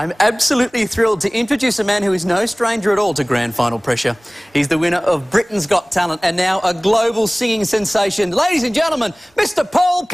I'm absolutely thrilled to introduce a man who is no stranger at all to grand final pressure. He's the winner of Britain's Got Talent and now a global singing sensation. Ladies and gentlemen, Mr. Paul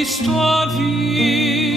Potts. A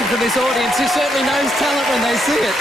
ovation for this audience who certainly knows talent when they see it.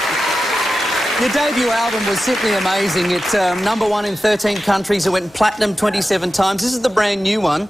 Your debut album was simply amazing. It's um, number one in 13 countries. It went platinum 27 times. This is the brand new one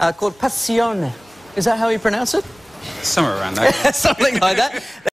uh, called Passione. Is that how you pronounce it? Somewhere around there. Something like that.